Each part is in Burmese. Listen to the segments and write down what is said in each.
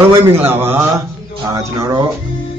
အားလုံးပဲမင်္ဂလာပါအာကျွန်တော်တို့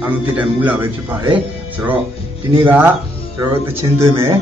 အမဖြစ်တဲ့မူလာပဲဖြစ်ပါတယ်ဆိုတော့ဒီနေ့ကကျွန်တော်တို့တချင်းသွင်းမယ်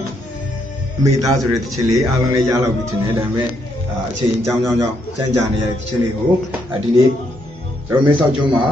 အမေသားဆိုတဲ့တချင်းလေးအားလုံးလည်းရလောက်ပြီထင်တယ်ဒါပေမဲ့အာအချိန်ကြောင်းကြောင်းကြောင်းကြမ်းကြာနေရတဲ့တချင်းလေးကိုအာဒီနေ့ကျွန်တော်မင်းဆောက်ကျွန်းမှာ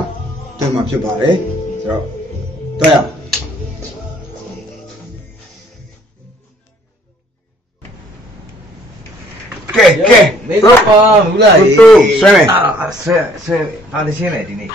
တွင်းမှာဖြစ်ပါတယ်ဆိုတော့တော့ရအောင် ကဲမင်းတို့ပါဘူးလားရေတို့ဆွဲမယ်ဆွဲဆွဲပါတရှင်းလေဒီနေ့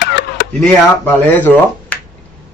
ဒီနေ့ကဗာလဲဆိုတော့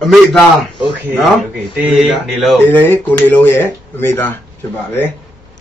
အမေသားโอเคโอเคတေးနေလုံးတေးလေးကိုနေလုံးရဲ့အမေသားဖြစ်ပါလေ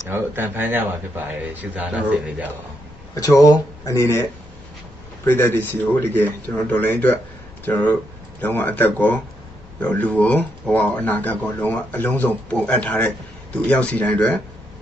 ဟုတ်အတန်ဖန်းကြပါဖြစ်ပါတယ်ရှူသားနဲ့ဆင်နေကြပါအောင်အချိုးအနေနဲ့ပြည်သက်ဒီစီကိုတကယ်ကျွန်တော်တော်လိုင်းအတွက်ကျွန်တော်တို့လုံးဝအသက်ကောလူကိုဘဝအနာဂတ်ကောလုံးဝအလုံးစုံပုံအပ်ထားတဲ့သူအရောက်စီတိုင်းအတွက်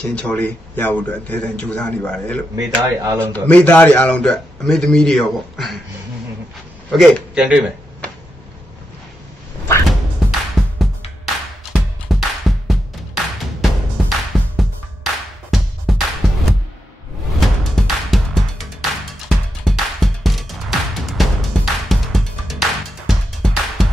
ချင်းချောလေးရဖို့အတွက်တဲတန်ကြိုးစားနေပါတယ်လို့ မိသားတွေအားလုံးတော့ အမေသားတွေအားလုံးအတွက်အမေသမီးတွေရောပေါ့โอเค ပြန်တွေ့မယ်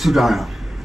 ဆူတောင်းရ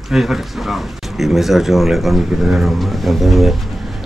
ဟေးဟုတ်တယ်ဆိုတော့ဒီမေဆောကျောင်းလည်းကောင်းပြီပြည်နာတော်မှာတန်တန်ရဲ့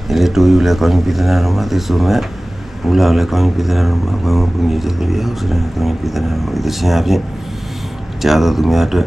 ဒီလေတိုးယူလည်းကောင်းပြီပြည်နာတော်မှာသိဆိုမဲ့မူလာလည်းကောင်းပြီပြည်နာတော်မှာဘဝမပူညီတဲ့တရားဆိုတဲ့ကောင်းပြီပြည်နာတော်မှာဒီချင်းအပြင်ကြာတော့သူများအတွက်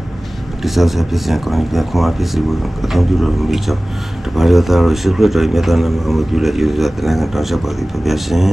ဒီဆောက်ဆက်ဖြစ်စဉ်ကောင်းပြီခွန်အားဖြစ်စီဖို့အသုံးပြုလို့မိချောတပါးရသားတို့ရှိခရစ်တော်မြတ်သားနာမအမှုပြုတဲ့ယေရှုတန်ခါတောင်းချက်ပါသည်ဖပြရှင်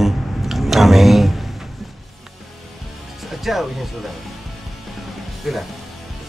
အာမင်အကြောက်ရင်ဆိုတာတွေ့လား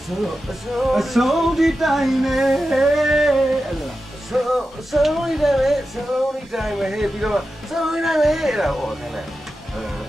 ဆိုဆိုအဆုံးဒီတိုင်းနဲ့အဲ့လိုဆိုဆိုရီတယ်ဆိုရီတိုင်းပဲဟေးပြီးတော့ဆိုရီတိုင်းပဲအဲ့ဒါဟောတယ်အဲ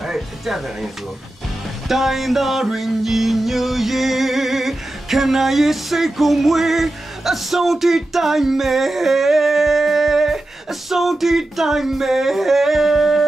အဲ့အကြတယ်ရင်ဆိုတိုင်းသားတွင်ညီညွတ်ရေးခန္ဓာရဲ့စိတ်ကိုမွေးအဆုံးဒီတိုင်းမဲ့အဆုံးဒီတိုင်းမဲ့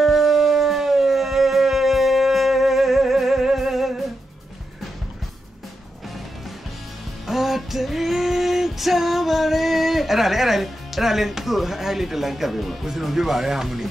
တင်ချပါလေအဲ့ဒါလေအဲ့ဒါလေအဲ့ဒါလေသူ့ highlight တလန်ကပ်ပေးပါကိုစင်လုံးပြပါရဲ harmony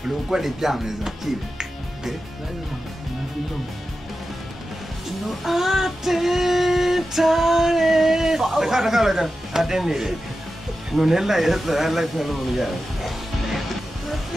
ဘလို့ကွက်တွေပြမလဲဆိုတော့ကြည့်ပဲဟဲ့ကျွန်တော်အတင်ထားတယ်တခါတခါလာကြအတင်နေတယ်နုံနဲ့လိုက်ရတဲ့အလိုက်ဖလို့မရဘူး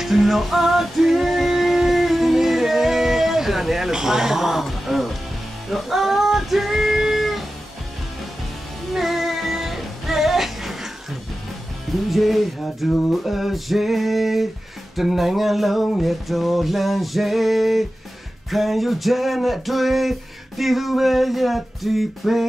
ကျွန်တော်အတင်နေတယ်ကျွန်တော်လည်းလို့ပြောတာဟုတ်ကျွန်တော်အတင် လူကြီးဟာသူအရေးတနိုင်ငံလုံးရဲ့တော်လှန်ရေးခံယူချက်နဲ့တွေ့ဒီသူပဲရတီပဲ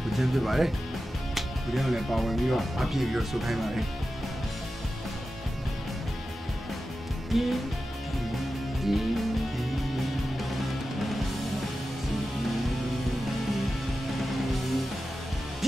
ကိုချင်းပြပါတယ်ဒီတော့လည်းပါဝင်ပြီးတော့အပြည့်ပြီးတော့ဆုခိုင်းပါတယ်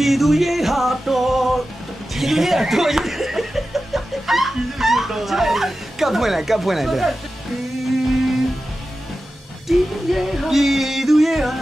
ပြည်သူရေးဟာတော်ပြည်သူရေးဟာတော်ကပ်ဖွင့်လိုက်ကပ်ဖွင့်လိုက်တဲ့ပြည်သူရေးဟာပြည်သူရဲ့ဟာ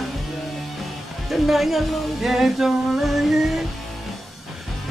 တနိုင်ငံလုံးရဲ့တော်လည်းရဲ့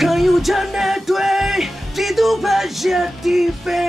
ခံယူချက်နဲ့တွေ့ပြည်သူပဲရတီပဲ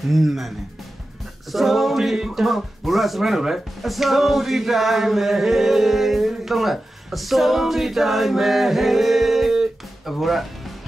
ဟင်းမန်နဲ့ဆုံးဒီဘူရစမန်နော်အဆုံးဒီတိုင်းမဲ့တုံးလား အဆုံးထိတိုင်းမဲ့ဟေးအဘိုးရ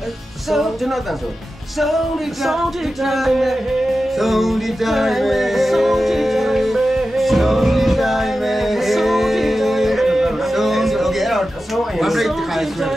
အဆုံးကျွန်တော်တန်ဆိုဆုံးထိတိုင်းဆုံးထိတိုင်းမဲ့ဟေးဆုံးထိတိုင်းမဲ့ဆုံးထိတိုင်းမဲ့ဆုံးထိတိုင်းမဲ့ဆုံးထိတိုင်းမဲ့ဆုံးထိတိုင်းမဲ့ Okay အဲ့တော့အဆုံးအရင် break တစ်ခါဆွဲ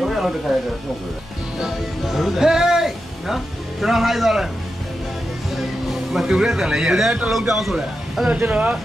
တော့ရတော့တစ်ခါဆွဲတော့ဆွဲ Hey နော်ကျွန်တော်ဟိုက်သွားလိုက်မတူတဲ့တန်လည်းရတယ်တလုံးပြောင်းဆိုလဲအဲ့တော့ကျွန်တော်က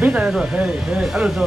မိသားစုဆိုဟေးဟေးအဲ့လိုဆို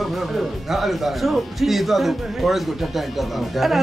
ဟုတ်ဟုတ်ဟုတ်ငါအဲ့လိုသားတယ်တီးသွားသူ chorus ကိုတက်တိုင်းတက်သွားတယ်အဲ့ဒါ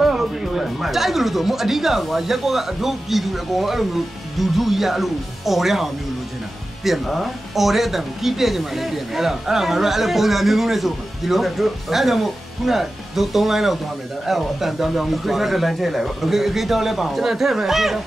တော့လို့ပြီးတော့တိုက်တယ်လို့ဆိုအဓိကကွာရက်ကောကအတို့ပြည်သူတွေအကုန်လုံးအဲ့လိုမျိုးလူထုကြီးကအဲ့လိုអော်တဲ့ဟာမျိုးလိုချင်တာပြင်မှာអော်တဲ့အတန်ကိုကြီးတဲ့ချင်မှလည်းပြင်တယ်အဲ့ဒါအဲ့ဒါငါတို့အဲ့လိုပုံစံမျိုးမျိုးနဲ့ဆိုဒီလိုအဲ့ဒါမို့ခုနတို့3 line လောက်သွားမယ်ဒါအဲ့ဟောအတန်ပြောင်းပြောင်းကြီးခွေးနဲ့တစ်လမ်းချဲ့လိုက်ပေါ့အကေအကေတော့လည်းပါအောင်ကျွန်တော်ထည့်မယ်အကေတော့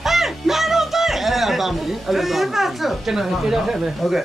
နာတော့တယ်အဲ့ဒါပါမယ်အဲ့ဒါပါကျွန်တော်အကေတော့ထည့်မယ်ဟုတ်ကဲ့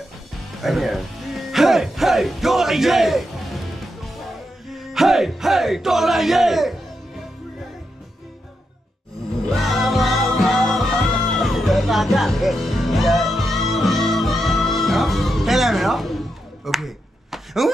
အဲ့ဒါ hey hey တော်လာရေး hey hey တော်လာရေး Thế là mày đó. Ok. Wow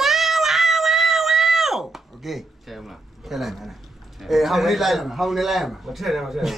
wow wow wow. Ok. Thế không nào. Thế là mày này. Ê, không đi lại mà, không đi lại mà. Mà thế này mà thế này.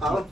Không.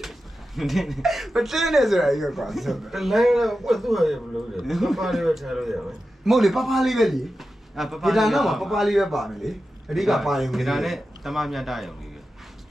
Mà thế này rồi, yêu quá. Thế này là quá tuổi rồi, bây giờ. Ba đứa thay rồi vậy. မတင်းနေဆိုတာရွက်ကွာဆိုတယ်လမ်းတော့ဝတ်သူ့ရဲ့ဘလို့လဲပပလေးပဲထားလို့ရမယ်မဟုတ်လေပပလေးပဲလေအာပပဂီတာတော့မှာပပလေးပဲပါမယ်လေအဓိကပါရင်ဂီတာနဲ့တမမြတ်တရုံလေးပဲ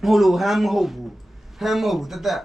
မဟုတ်လို့ဟမ်းမဟုတ်ဘူးဟမ်းမဟုတ်ဘူးတသက်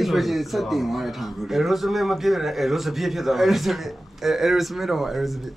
expression စက်တင်သွားတဲ့ထားမျိုးလေအဲရိုစမစ်မပြည့်နဲ့အဲရိုစပြည့်ဖြစ်သွားအဲ့ဒါဆိုရင်အဲ့ဒါဆိုရင်တော့အဲ့ဒါဆိုရင်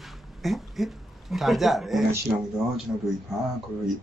ထားကြတယ်ရှိအောင်တော့ကျွန်တော်တို့ဒီပါကိုလို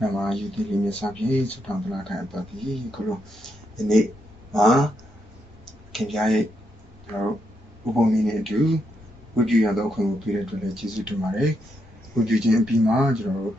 နမယူတီလေးမြစားပြေစတောင်းတလာခံပတ်ပြီးကိုလိုဒီနေ့ဟာခင်ဗျားရဲ့ကျွန်တော်ဥပုံနေနေအတူ ဝိပူရတော့ခွင့်ကိုပေးတဲ့အတွက်လည်းကျေးဇူးတင်ပါတယ်ဝိပူခြင်းအပြီးမှာကျွန်တော်တို့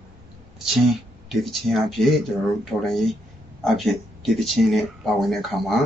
တချင်းဒီတချင်းအဖြစ်ကျွန်တော်တို့တော်လည်းအဖြစ်ဒီတချင်းနဲ့ပါဝင်တဲ့အခါမှာ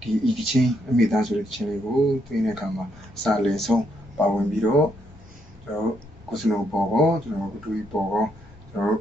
ဒီဤတချင်းအမိသားဆိုတဲ့တချင်းလေးကိုသိတဲ့အခါမှာစာလင်ဆုံးပါဝင်ပြီးတော့ကျွန်တော်ကိုစနိုပေါ်ကောကျွန်တော်အတူကြီးပေါ်ကောကျွန်တော်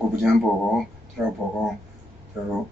ကိုပကြံပေါ်ကောကျွန်တော်ပေါ်ကောကျွန်တော်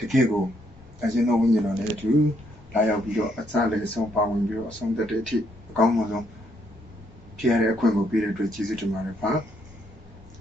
တကယ်ကိုအရှင်တော်ဝိညာဉ်တော်နဲ့အတူလာရောက်ပြီးတော့အစလည်းဆုံးပါဝင်ပြီးတော့အဆုံးသက်တဲ့အထိအ ကောင်းဆုံးဖြစ်ရတဲ့အခွင့်ကိုပေးတဲ့အတွက်ကျေးဇူးတင်ပါတယ်ပါ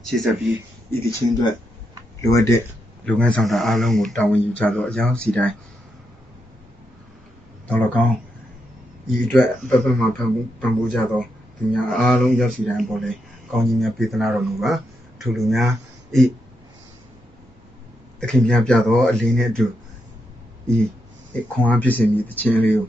ရှေ့ဆက်ပြီးဤတချင်းအတွက်လိုအပ်တဲ့လုပ်ငန်းဆောင်တာအားလုံးကိုတာဝန်ယူကြတော့အကြောင်းစီတိုင်းတော်လကောင်းဤအတွက်ပပမှာဖန်ဖို့ပန်ဖို့ကြတော့သူများအားလုံးရောက်စီတိုင်းပေါ်လေကောင်းကြီးများပေးသနာတော်မူပါထိုလူများဤတခင်များပြတော့အလင်းနဲ့အတူဤခွန်အားဖြစ်စေမည်တခြင်းလေးကို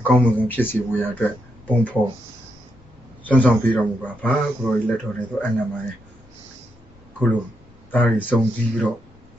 အကောင်းဆုံးဖြစ်စေဖို့ရအတွက် ပုံဖော်စွမ်းဆောင်ပေးတော်မူပါဘာကိုရောဤလက်တော်တွေတော့အနန္တပါတယ်ခုလိုဒါရီစုံစည်းပြီးတော့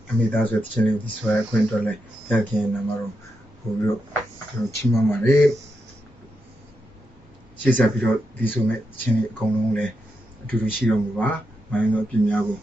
အမိသားဆိုတဲ့ခြင်းလေးကိုဒီဆွဲအခွင့်အတွက်လည်းပြခင်နာမတော်ပို့ပြီးတော့ကျွန်တော်ချီးမွမ်းပါတယ်ရှေ့ဆက်ပြီးတော့ဒီဆိုမဲ့ခြင်းတွေအကုန်လုံးလည်းအတူတူရှိတော်မူပါမိုင်းတော့ပြင်များကို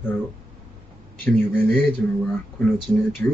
ကျွန်တော်ဖြစ်မြူပဲလေကျွန်တော်ကခွင့်လို့ခြင်းနဲ့အတူ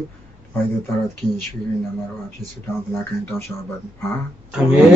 ဘိုင်းတော်တာရခင်ရွှေရင်းနာမတော်အဖြစ်ဆုတောင်းသနာခံတောင်းလျှောက်ပါပြီပါအာမင်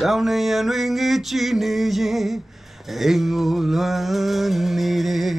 တောင်းနေရန်တွေငေးကြည့်နေရင်အိမ်ကိုလွမ်းနေတယ်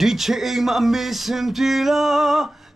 ဒီချိန်မှာမစင်ပြေလာ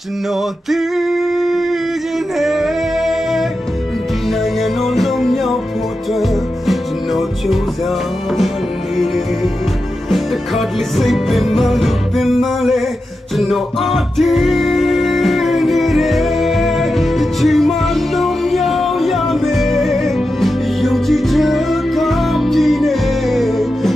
ကျွန်တော်သိခြင်းနဲ့ဒီနိုင်ငံလုံးလုံးမြောက်ဖို့အတွက်ကျွန်တော်ကြိုးစားနေတယ်တခါတလေစိတ်ပင်မလို့ပင်မလဲကျွန်တော်အတီး